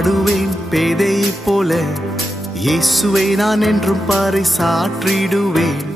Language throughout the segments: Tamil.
பாடுவேன் பேதையை போல. இயேசுவை நான் என்றும் பாறை சாற்றிடுவேன்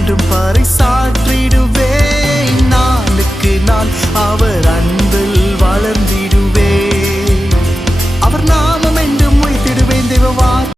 என்றும் பாறை